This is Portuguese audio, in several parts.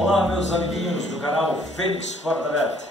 Olá meus amiguinhos do canal Fênix Porta Aberta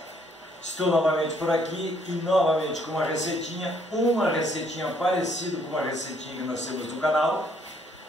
Estou novamente por aqui e novamente com uma receitinha Uma receitinha parecida com uma receitinha que nós temos no canal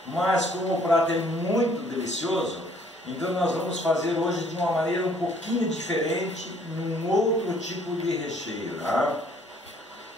Mas como o prato é muito delicioso Então nós vamos fazer hoje de uma maneira um pouquinho diferente Num outro tipo de recheio tá?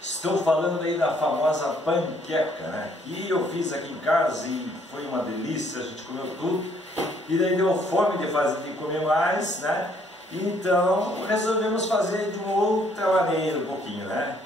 Estou falando aí da famosa panqueca, né? Que eu fiz aqui em casa e foi uma delícia, a gente comeu tudo. E daí deu fome de, fazer, de comer mais, né? Então resolvemos fazer de uma outra maneira um pouquinho, né?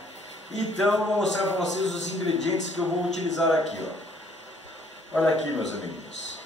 Então vou mostrar para vocês os ingredientes que eu vou utilizar aqui, ó. Olha aqui, meus amigos.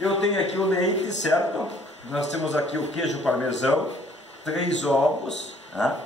Eu tenho aqui o leite, certo? Nós temos aqui o queijo parmesão, três ovos, né?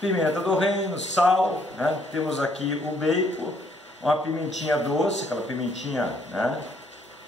pimenta do reino, sal, né? temos aqui o bacon, uma pimentinha doce, aquela pimentinha, né?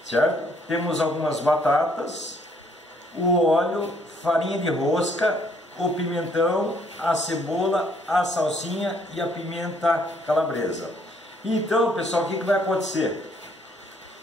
Certo? Temos algumas batatas, o óleo, farinha de rosca, o pimentão, a cebola, a salsinha e a pimenta calabresa. Então, pessoal, o que, que vai acontecer?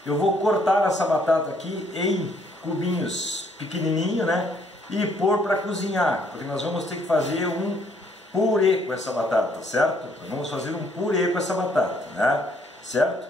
Eu vou cortar essa batata aqui em cubinhos pequenininho, né? E pôr para cozinhar, porque nós vamos ter que fazer um purê com essa batata, certo? vamos fazer um purê com essa batata, né? Certo?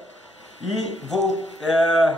E vou, é,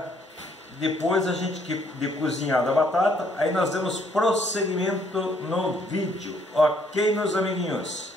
depois a gente de cozinhar a batata, aí nós damos prosseguimento no vídeo, ok, meus amiguinhos?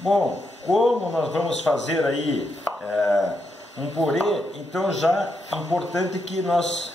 Bom, como nós vamos fazer aí é, um purê, então já é importante que nós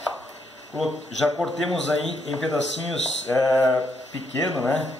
já cortemos aí em pedacinhos é, pequenos, né?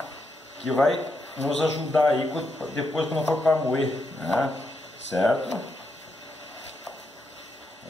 Que vai nos ajudar aí depois quando for para moer, né? Certo?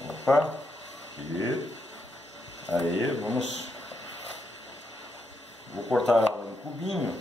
Opa, aqui. Aí, vamos... Vou cortar em cubinho.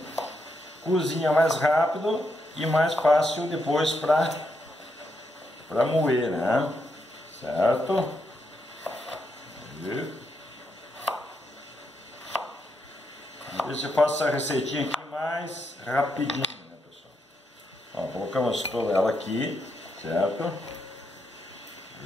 Cozinha mais rápido e mais fácil depois para para moer, né? Certo? Aí. ver se eu faço essa receitinha aqui mais rapidinho, né, pessoal? Ó, colocamos toda ela aqui, certo?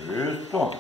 Isso.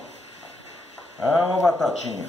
Ah, uma batatinha.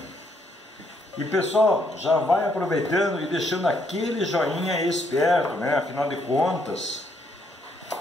E pessoal, já vai aproveitando e deixando aquele joinha esperto, né? Afinal de contas,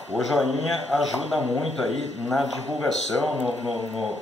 o joinha ajuda muito aí na divulgação, no, no, no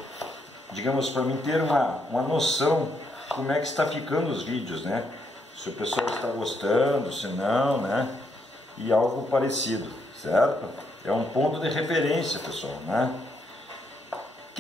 digamos, para mim ter uma, uma noção como é que está ficando os vídeos, né? se o pessoal está gostando, se não, né? E algo parecido, certo? É um ponto de referência, pessoal, né?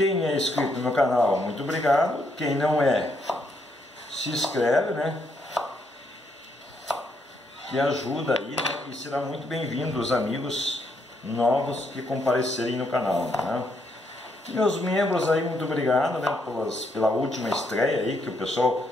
Quem é inscrito no canal, muito obrigado. Quem não é, se inscreve, né? Que ajuda aí né? e será muito bem-vindo os amigos novos que comparecerem no canal, né? E os membros aí, muito obrigado, né? Pelas, pela última estreia aí que o pessoal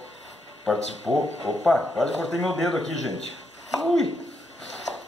participou. Opa, quase cortei meu dedo aqui, gente. Ui!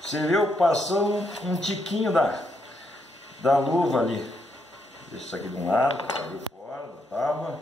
Você viu? Passou um tiquinho da, da luva ali. Deixa isso aqui de um lado, saiu fora da tábua.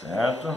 Certo?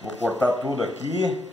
Vou cortar tudo aqui.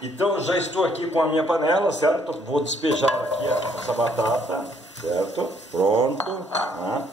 Então já estou aqui com a minha panela, certo? Vou despejar aqui essa batata, certo? Pronto. Tá?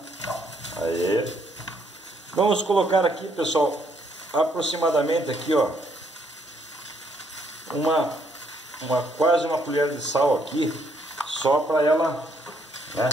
Aí. Vamos colocar aqui, pessoal, aproximadamente aqui, ó, uma, uma quase uma colher de sal aqui, só para ela, né,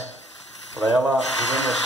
para ela, digamos,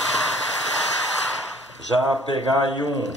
já pegar aí um,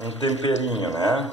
um temperinho, né?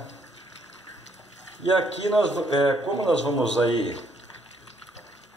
E aqui nós, é, como nós vamos aí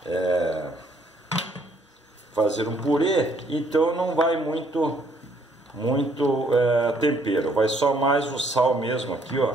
é, fazer um purê, então não vai muito muito é, tempero, vai só mais o sal mesmo aqui, ó,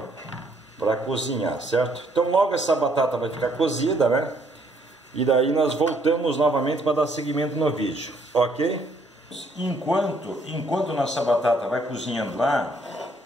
para cozinhar, certo? Então logo essa batata vai ficar cozida, né? E daí nós voltamos novamente para dar seguimento no vídeo, ok? Enquanto, enquanto nossa batata vai cozinhando lá,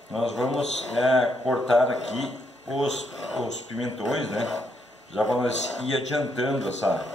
nós vamos é, cortar aqui os, os pimentões, né? Já vamos ir adiantando essa,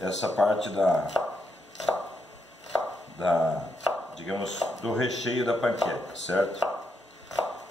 essa parte da, da, digamos, do recheio da panqueca, certo?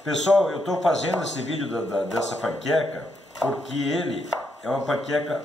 Pessoal, eu estou fazendo esse vídeo da, da, dessa panqueca porque ele é uma panqueca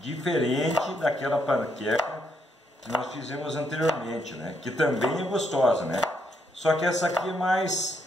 diferente daquela panqueca que nós fizemos anteriormente, né? Que também é gostosa, né? Só que essa aqui é mais,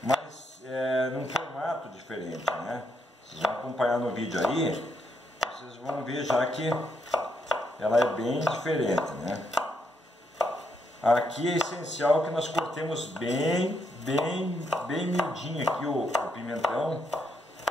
mais é, num formato diferente, né? Vocês vão acompanhar no vídeo aí, vocês vão ver já que ela é bem diferente, né? Aqui é essencial que nós cortemos bem, bem, bem miudinho aqui o, o pimentão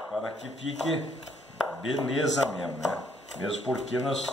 para que fique beleza mesmo, né? Mesmo porque nós,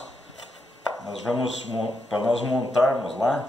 nós vamos, para nós montarmos lá,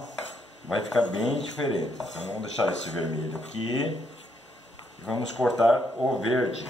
vai ficar bem diferente. Então vamos deixar esse vermelho aqui e vamos cortar o verde.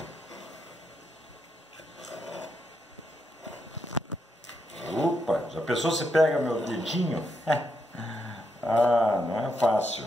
Opa, já pensou se pega meu dedinho? ah, não é fácil.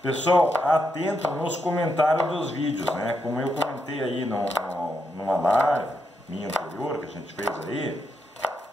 Pessoal, atento nos comentários dos vídeos, né? Como eu comentei aí no, no, numa live minha anterior que a gente fez aí.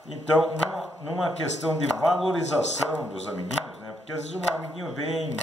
Então, numa, numa questão de valorização dos amiguinhos, né? Porque às vezes um amiguinho vem,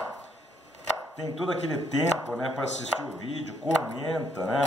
tem todo aquele tempo, né, para assistir o vídeo, comenta, né?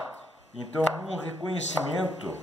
Então, um reconhecimento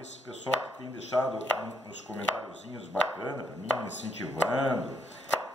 esse pessoal que tem deixado uns comentáriozinhos bacanas para mim, incentivando,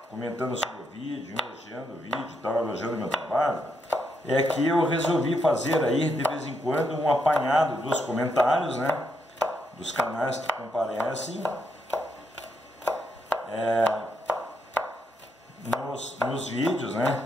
comentando sobre o vídeo, elogiando o vídeo tal, elogiando meu trabalho, é que eu resolvi fazer aí de vez em quando um apanhado dos comentários, né? Dos canais que comparecem é, nos, nos vídeos, né?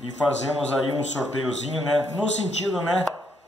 E fazemos aí um sorteiozinho, né? No sentido, né?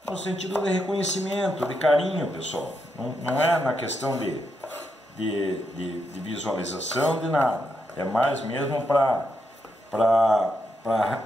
No sentido de reconhecimento, de carinho, pessoal. Não, não é na questão de, de, de, de visualização, de nada é mais mesmo para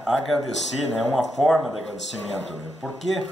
agradecer, né? uma forma de agradecimento. Né? Porque,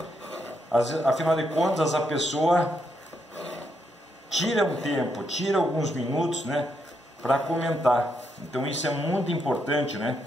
afinal de contas, a pessoa tira um tempo, tira alguns minutos né? para comentar. Então isso é muito importante, né?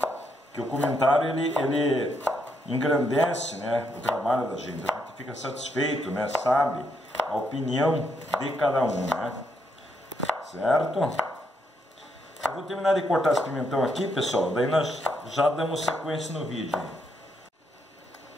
que o comentário ele, ele engrandece né? o trabalho da gente fica satisfeito, né? sabe a opinião de cada um. Né? Certo? Eu vou terminar de cortar esse pimentão aqui, pessoal, daí nós já damos sequência no vídeo.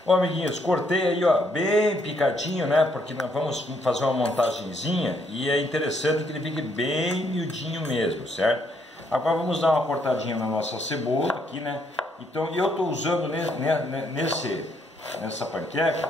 Ó, amiguinhos, cortei aí, ó, bem picadinho, né, porque nós vamos fazer uma montagenzinha e é interessante que ele fique bem miudinho mesmo, certo? Agora vamos dar uma cortadinha na nossa cebola aqui, né? Então, eu estou usando nesse, nessa panqueca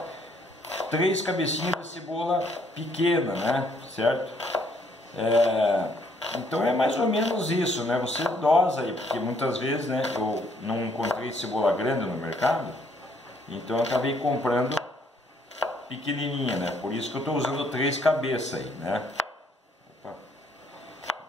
três cabecinhas de cebola pequena, né, certo? É então é mais ou menos isso, né? Você dosa aí, porque muitas vezes, né, eu não encontrei cebola grande no mercado, então eu acabei comprando pequenininha, né? Por isso que eu estou usando três cabeças aí, né? Opa.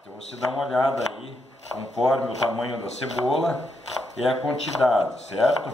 Então você dá uma olhada aí, conforme o tamanho da cebola e a quantidade, certo?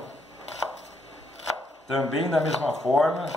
Também da mesma forma,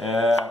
é,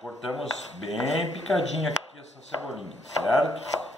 cortamos bem picadinho aqui cebolinha, certo?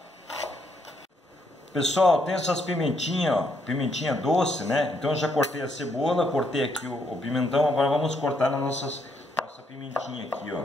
Pessoal, tem essas pimentinhas, ó, pimentinha doce, né? Então já cortei a cebola, cortei aqui o, o pimentão, agora vamos cortar na nossas, nossa pimentinha aqui, ó.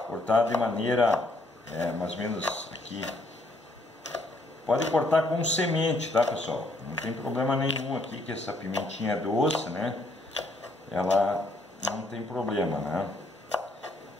Cortar de maneira, é, mais ou menos aqui. Pode cortar com semente, tá pessoal? Não tem problema nenhum aqui que essa pimentinha é doce, né? Ela não tem problema, né?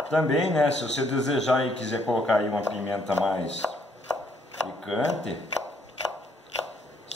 Também, né, se você desejar e quiser colocar aí uma pimenta mais picante,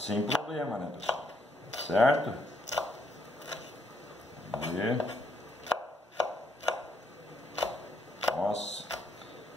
sem problema, né, pessoal? Certo? E... Nossa.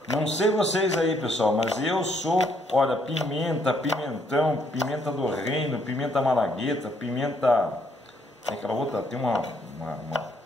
Não sei vocês aí, pessoal, mas eu sou, olha, pimenta, pimentão, pimenta do reino, pimenta malagueta, pimenta... Tem aquela outra, tem uma, uma, uma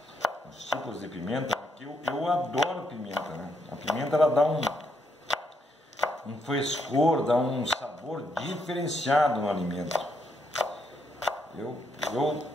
tipos de pimenta, eu, eu adoro pimenta, né? A pimenta ela dá um, um frescor, dá um sabor diferenciado no alimento. Eu, eu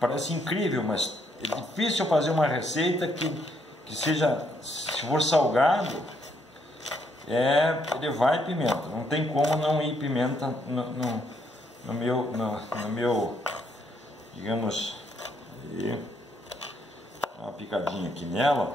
parece incrível, mas é difícil fazer uma receita que, que seja, se for salgado, é, ele vai pimenta. Não tem como não ir pimenta no, no, no meu, no, no meu, digamos, uma picadinha aqui nela,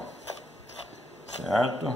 certo?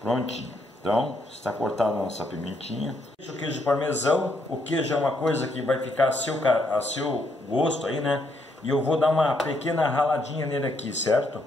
Prontinho. Então, está cortada a nossa pimentinha. O queijo parmesão, o queijo é uma coisa que vai ficar a seu, a seu gosto aí, né? E eu vou dar uma pequena raladinha nele aqui, certo?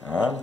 Tá?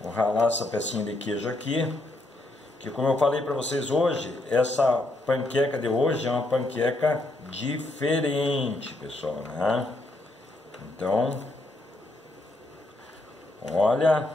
Vou ralar essa pecinha de queijo aqui. Que como eu falei para vocês hoje, essa panqueca de hoje é uma panqueca diferente, pessoal, né? Então, olha,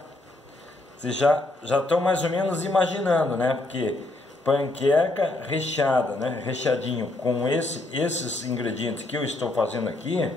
vocês já já estão mais ou menos imaginando, né? Porque panqueca recheada, né? Recheadinho com esse, esses ingredientes que eu estou fazendo aqui,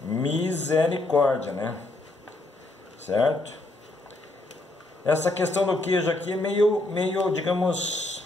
misericórdia, né? Certo? Essa questão do queijo aqui é meio, meio, digamos,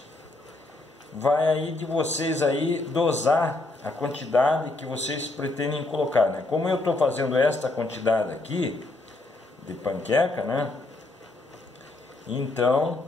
vai aí de vocês aí dosar a quantidade que vocês pretendem colocar, né? Como eu estou fazendo esta quantidade aqui de panqueca, né? Então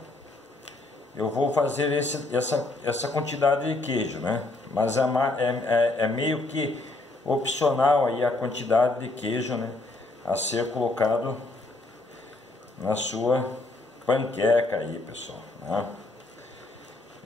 eu vou fazer esse, essa, essa quantidade de queijo, né? Mas é, é, é, é meio que opcional aí a quantidade de queijo, né? A ser colocado na sua panqueca aí, pessoal. Né?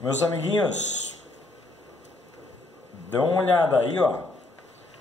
Meus amiguinhos, dão uma olhada aí, ó,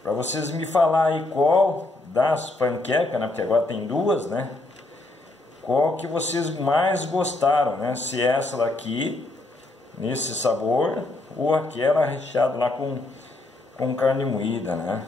para vocês me falar aí qual das panquecas, né? Porque agora tem duas, né? qual que vocês mais gostaram, né? Se essa daqui, nesse sabor, ou aquela recheada lá com, com carne moída, né?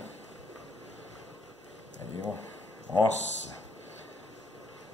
Aí, ó, nossa,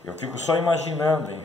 eu fico só imaginando, hein?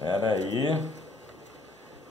Pera aí,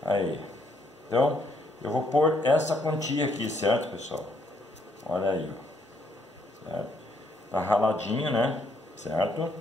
aí, então eu vou pôr essa quantia aqui, certo, pessoal? Olha aí, ó. certo? Tá raladinho, né? Certo?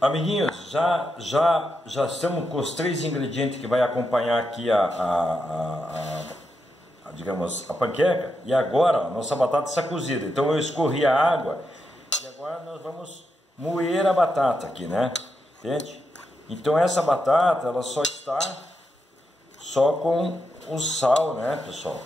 Amiguinhos, já, já, já estamos com os três ingredientes que vai acompanhar aqui a, a, a, a digamos, a panqueca. E agora, nossa batata está cozida. Então eu escorri a água e agora nós vamos moer a batata aqui, né? Entende? Então essa batata, ela só está só com o sal, né, pessoal?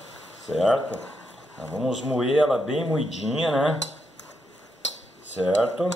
Certo? Vamos moer ela bem moidinha, né? Certo?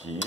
aqui.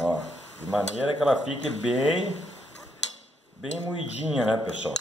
Ó, de maneira que ela fique bem, bem moidinha, né, pessoal?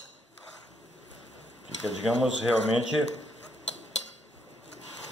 Fica, digamos, realmente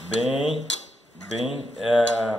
bem, bem, é,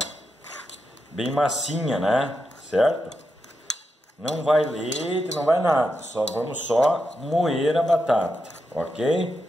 bem massinha, né? Certo? Não vai leite, não vai nada. Só vamos só moer a batata, ok?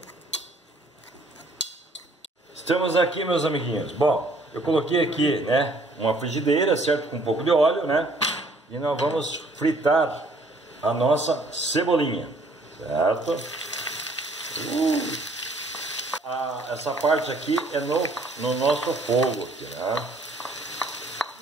Estamos aqui, meus amiguinhos. Bom, eu coloquei aqui, né, uma frigideira, certo, com um pouco de óleo, né? E nós vamos fritar a nossa cebolinha, certo? Uh, a, essa parte aqui é no, no nosso fogo, aqui, né?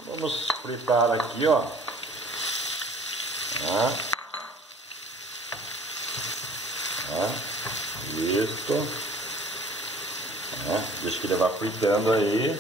Vamos fritar aqui, ó. Né? Né? Isso. Né? Deixa que ele vá fritando aí.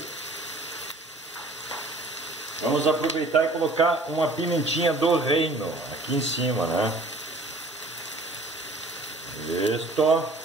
Vamos aproveitar e colocar uma pimentinha do reino aqui em cima, né? Listo.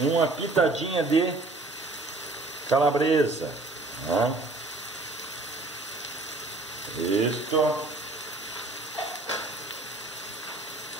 Uma pitadinha de calabresa. Né? Isto.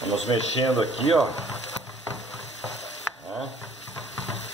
Vamos mexendo aqui, ó.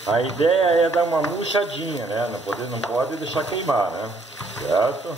A ideia é dar uma murchadinha, né? Não pode, não pode deixar queimar, né? Certo?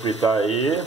Fritar aí.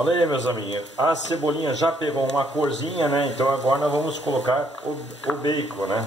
Olha aí, meus amiguinhos. A cebolinha já pegou uma corzinha, né? Então agora nós vamos colocar o, o bacon, né?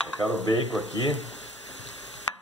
Colocar o bacon aqui.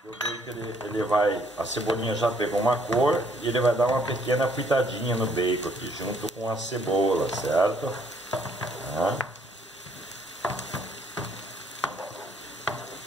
Vejo que ele, ele vai, a cebolinha já pegou uma cor e ele vai dar uma pequena fritadinha no bacon aqui, junto com a cebola, certo? Tá.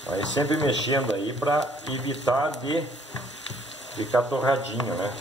Vai sempre mexendo aí para evitar de ficar torradinho, né?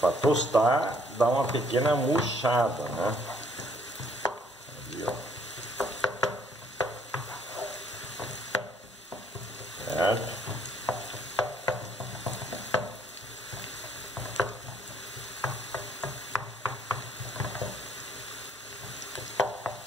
Para tostar, dá uma pequena murchada, né? Ali, ó. certo?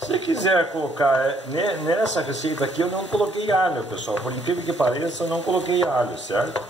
Se quiser colocar é, nessa receita aqui, eu não coloquei alho, pessoal. Por incrível que pareça, eu não coloquei alho, certo?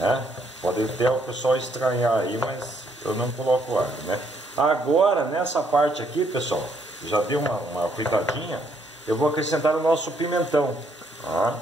É? Pode até o pessoal estranhar aí, mas eu não coloco alho, né? Agora, nessa parte aqui, pessoal, já deu uma, uma fritadinha, eu vou acrescentar o nosso pimentão. Tá?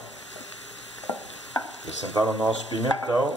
Acrescentar o nosso pimentão.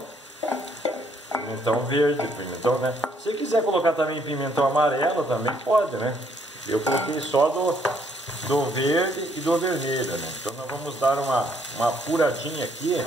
Pimentão verde, pimentão, né? Se quiser colocar também pimentão amarelo, também pode, né? Eu coloquei só do, do verde e do vermelho, né? Então nós vamos dar uma, uma apuradinha aqui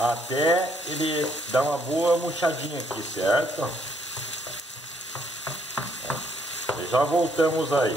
até ele dar uma boa murchadinha aqui, certo? E já voltamos aí.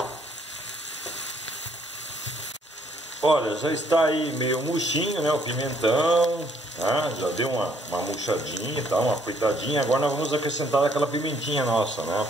Olha, já está aí meio murchinho, né? O pimentão, tá? Já deu uma, uma murchadinha, tá? Uma coitadinha. Agora nós vamos acrescentar aquela pimentinha nossa, né?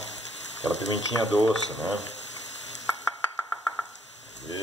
Aquela pimentinha doce, né?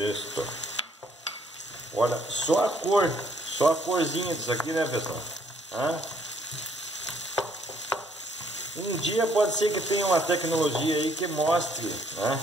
Isso. Olha, só a cor, só a corzinha disso aqui, né, pessoal? Hã? Um dia pode ser que tenha uma tecnologia aí que mostre, né?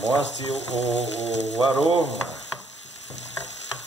Mostre o, o, o aroma,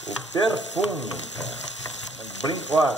o perfume. Brinco, ó,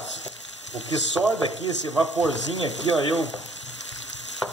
o que sobe aqui, esse vaporzinho aqui, ó, eu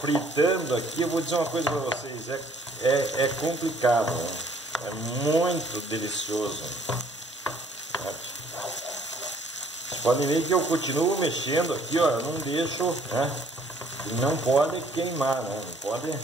fritando aqui, eu vou dizer uma coisa para vocês, é, é, é complicado, né? é muito delicioso. Podem ver que eu continuo mexendo aqui, ó, eu não deixo, né? Não pode queimar, né? Não pode é,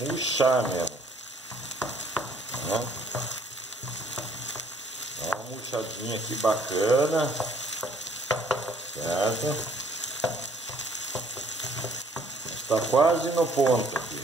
murchar mesmo. Né? Dá uma murchadinha aqui bacana. Certo? Está quase no ponto aqui.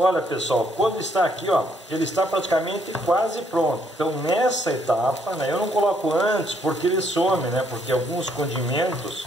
Olha pessoal, quando está aqui, ó, ele está praticamente quase pronto. Então nessa etapa, né, eu não coloco antes porque ele some, né? Porque alguns condimentos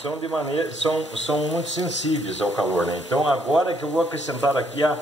são de maneira são, são muito sensíveis ao calor, né? Então agora é que eu vou acrescentar aqui a,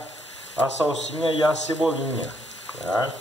a salsinha e a cebolinha, certo?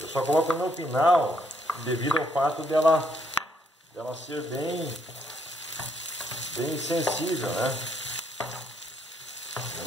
Eu só coloco no final devido ao fato dela dela ser bem bem sensível, né?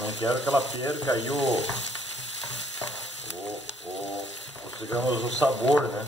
Não quero que ela perca aí o, o, o, o digamos, o sabor, né?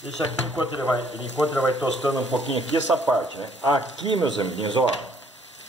Deixa aqui enquanto ele vai, enquanto ele vai tostando um pouquinho aqui essa parte, né? Aqui, meus amiguinhos, ó,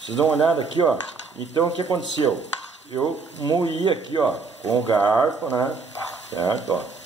vocês dão uma olhada aqui, ó. Então o que aconteceu? Eu moí aqui, ó, com o garfo, né? Certo, ó.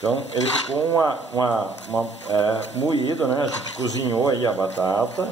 Então ele ficou uma, uma, uma é, moído, né? A gente cozinhou aí a batata,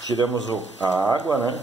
tiramos o, a água, né?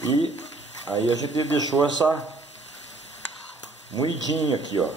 E aí a gente deixou essa moidinha aqui, ó.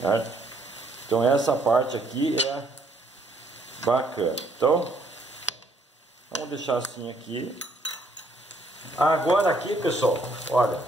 Certo? Então essa parte aqui é bacana. Então vamos deixar assim aqui. Agora aqui, pessoal, olha,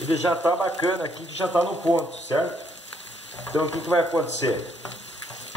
ele já está bacana aqui, já está no ponto, certo? Então o que, que vai acontecer?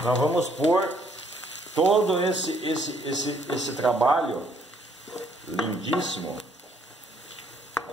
Nós vamos pôr todo esse, esse, esse, esse trabalho lindíssimo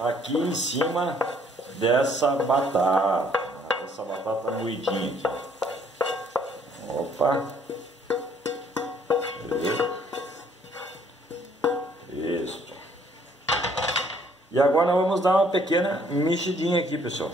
aqui em cima dessa batata, essa batata moidinha aqui. Opa! Isso. E agora nós vamos dar uma pequena mexidinha aqui, pessoal.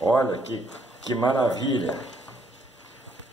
Olha que que maravilha!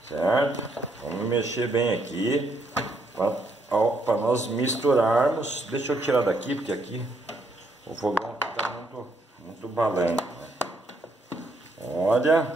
Certo? Vamos mexer bem aqui para nós misturarmos. Deixa eu tirar daqui, porque aqui o fogão está muito, muito balando. Olha,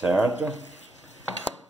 certo?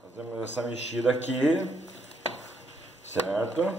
Fazemos essa mexida aqui, certo?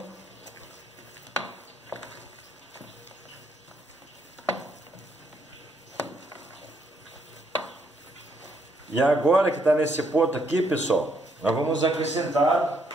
E agora que está nesse ponto aqui, pessoal, nós vamos acrescentar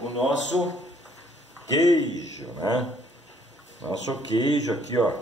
o nosso queijo, né? Nosso queijo aqui, ó.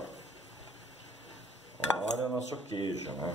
Olha o nosso queijo, né?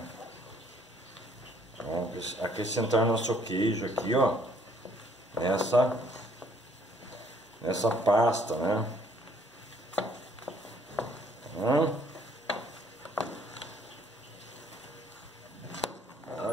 Vamos acrescentar nosso queijo aqui, ó. Nessa, nessa pasta, né? Hum.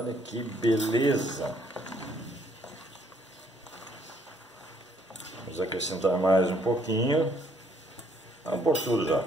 Olha que beleza! Vamos acrescentar mais um pouquinho. Vamos por tudo já.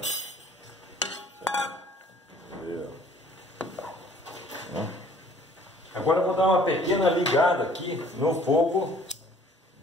Agora eu vou dar uma pequena ligada aqui no fogo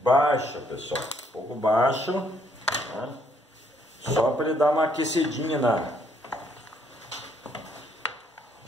baixo, pessoal. Fogo baixo, né? só para ele dar uma aquecidinha na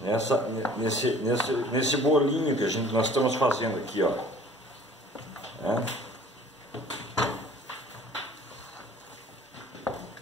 nessa nesse nesse nesse bolinho que a gente nós estamos fazendo aqui, ó. Né?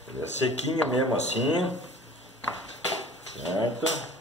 Ele é sequinho mesmo assim, certo?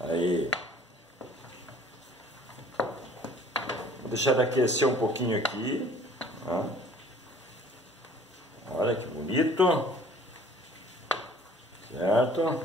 Aí. Vou deixar ele aquecer um pouquinho aqui. Ó. Olha que bonito. Certo?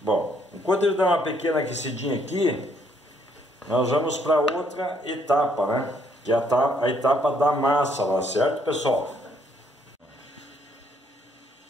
Bom, enquanto ele dá uma pequena aquecidinha aqui, nós vamos para outra etapa, né? Que é a etapa da massa lá, certo, pessoal?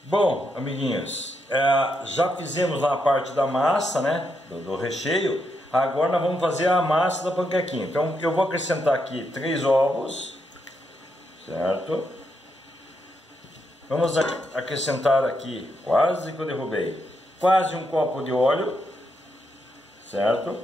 Bom, amiguinhos, é, já fizemos lá a parte da massa, né? Do, do, recheio. Agora nós vamos fazer a massa da panquequinha. Então eu vou acrescentar aqui três ovos, certo? Vamos acrescentar aqui, quase que eu derrubei, quase um copo de óleo, certo?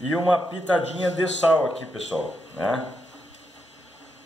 E uma pitadinha de sal aqui, pessoal, né?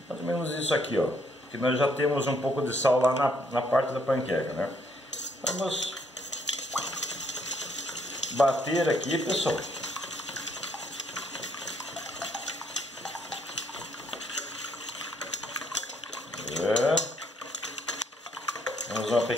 Mais ou menos isso aqui, ó. Que nós já temos um pouco de sal lá na, na parte da panqueca, né? Vamos bater aqui, pessoal. É.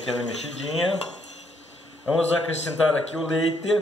Pequena mexidinha. Vamos acrescentar aqui o leite.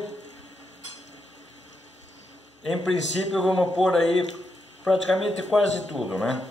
Em princípio vamos pôr aí praticamente quase tudo, né?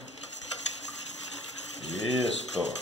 Isto.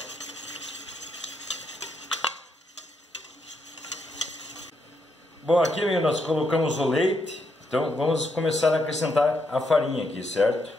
Bom, aqui nós colocamos o leite, então vamos começar a acrescentar a farinha aqui, certo?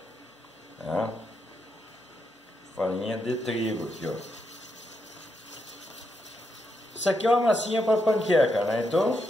É. Farinha de trigo aqui, ó. Isso aqui é uma massinha para panqueca, né? Então,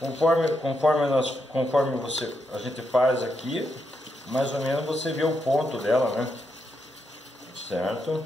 conforme, conforme, nós, conforme você, a gente faz aqui, mais ou menos você vê o ponto dela, né? Certo?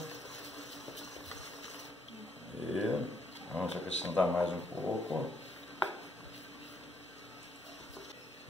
E... Vamos acrescentar mais um pouco.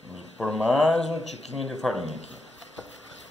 Vamos por mais um tiquinho de farinha aqui.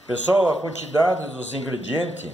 Pessoal, a quantidade dos ingredientes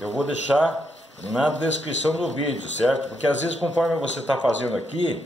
eu vou deixar na descrição do vídeo, certo? Porque às vezes conforme você está fazendo aqui,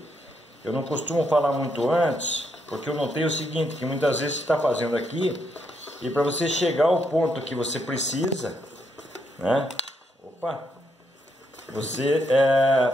eu não costumo falar muito antes, porque eu notei o seguinte, que muitas vezes você está fazendo aqui e para você chegar ao ponto que você precisa, né? Opa! Você é,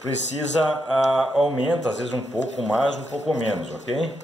precisa uh, aumenta às vezes um pouco mais, um pouco menos, ok?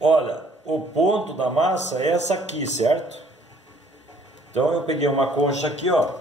Olha, o ponto da massa é essa aqui, certo? Então eu peguei uma concha aqui, ó.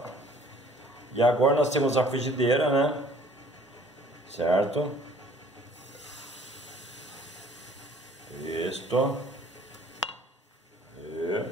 E agora nós temos a frigideira, né? Certo? Isto. E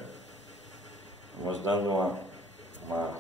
vamos dando uma, uma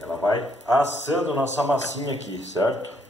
Ela vai assando nossa massinha aqui, certo?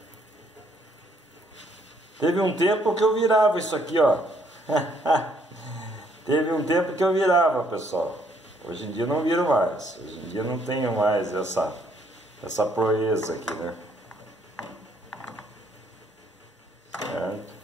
Teve um tempo que eu virava isso aqui, ó. Teve um tempo que eu virava, pessoal. Hoje em dia não viro mais. Hoje em dia não tenho mais essa, essa proeza aqui, né? Certo?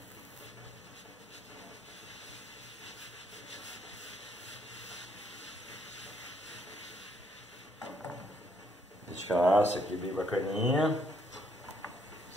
Descalço aqui bem bacaninha.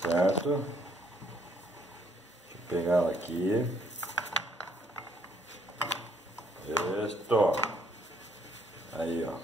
Certo? Pegar ela aqui. Isto. Aí, ó.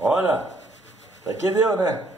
Olha, aqui deu, né?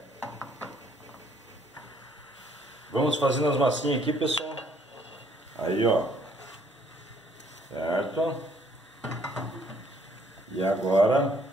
Vamos fazendo as massinhas aqui, pessoal. Aí, ó. Certo? E agora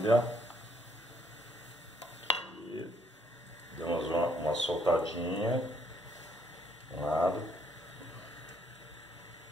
Olha. E demos uma, uma soltadinha. Um lado.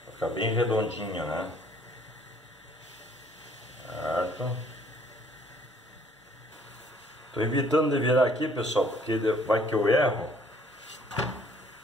Vai ficar bem redondinho, né? Certo. Estou evitando de virar aqui, pessoal, porque vai que eu erro.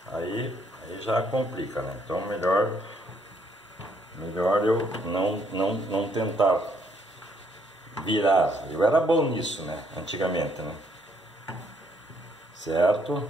Aí, aí já complica, né? Então melhor, melhor eu não, não, não tentar virar. Eu era bom nisso, né? Antigamente, né? Certo?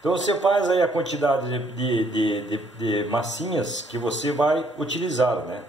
Então você faz aí a quantidade de, de, de, de, de massinhas que você vai utilizar, né?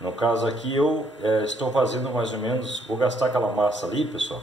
No caso aqui eu é, estou fazendo mais ou menos, vou gastar aquela massa ali, pessoal.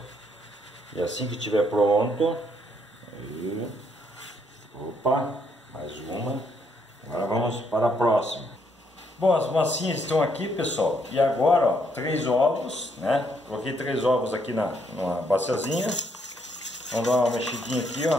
E assim que estiver pronto, aí, opa, mais uma. Agora vamos para a próxima. Bom, as massinhas estão aqui, pessoal. E agora, ó, três ovos, né? Coloquei três ovos aqui na numa baciazinha. Vamos dar uma mexidinha aqui, ó.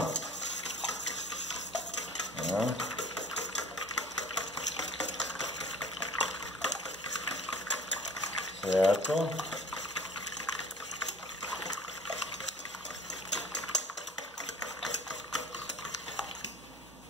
Certo?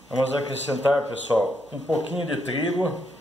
Vamos acrescentar, pessoal, um pouquinho de trigo.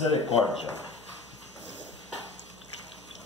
Misericórdia.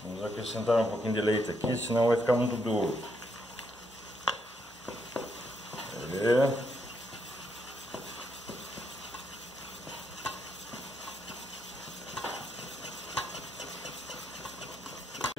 Vamos acrescentar um pouquinho de leite aqui, senão vai ficar muito duro.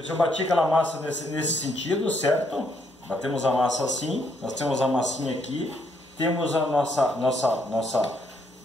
Eu bati aquela massa nesse, nesse sentido, certo? Batemos a massa assim, nós temos a massinha aqui, temos a nossa, nossa, nossa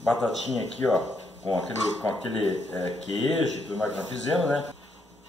batatinha aqui, ó, com aquele, com aquele é, queijo tudo mais que nós fizemos, né?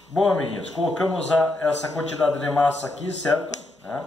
Bom, amiguinhos, colocamos a, essa quantidade de massa aqui, certo? É.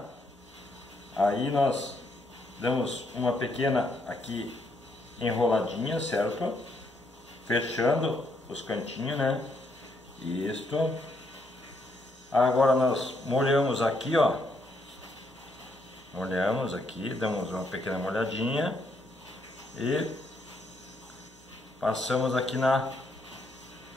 Aí nós damos uma pequena aqui enroladinha, certo? Fechando os cantinhos, né? Isto. Agora nós molhamos aqui, ó. Molhamos aqui, damos uma pequena molhadinha e passamos aqui na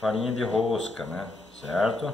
farinha de rosca, né? Certo?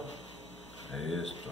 Isto.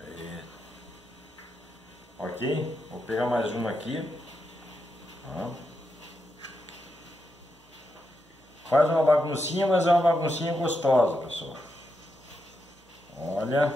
Aí. Ok? Vou pegar mais uma aqui. Faz uma baguncinha, mas é uma baguncinha gostosa, pessoal. Olha.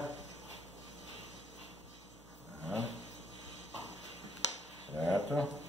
Certo?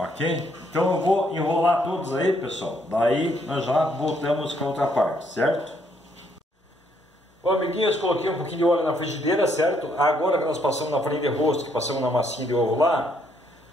Ok? Então eu vou enrolar todos aí, pessoal. Daí nós já voltamos com a outra parte, certo? Bom, amiguinhos, coloquei um pouquinho de óleo na frigideira, certo? Agora que nós passamos na farinha de rosto, que passamos na massinha de ovo lá,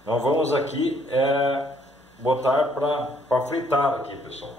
nós vamos aqui é, botar para fritar aqui, pessoal.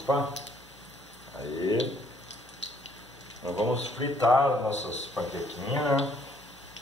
Opa! Aí. Nós vamos fritar nossas panquequinhas, né?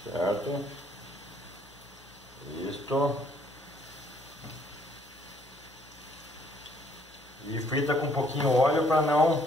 certo? Isto. E frita com um pouquinho óleo para não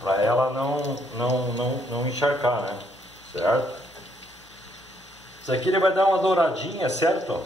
para ela não, não, não, não encharcar, né? Certo? Isso aqui ele vai dar uma douradinha, certo?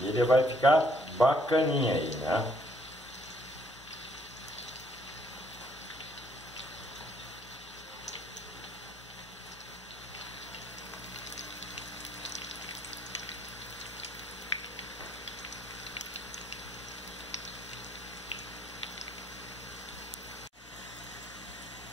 E ele vai ficar bacaninha aí, né?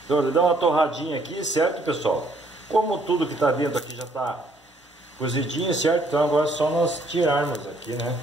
Então ele dá uma torradinha aqui, certo pessoal? Como tudo que está dentro aqui já está cozidinho, certo? Então agora é só nós tirarmos aqui, né?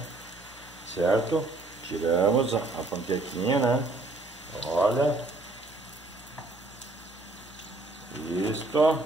Certo? Tiramos a, panquequinha, né? Olha. Isto.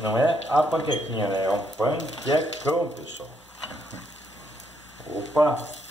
Não é a panquequinha, né? É um panquecão, pessoal. Opa!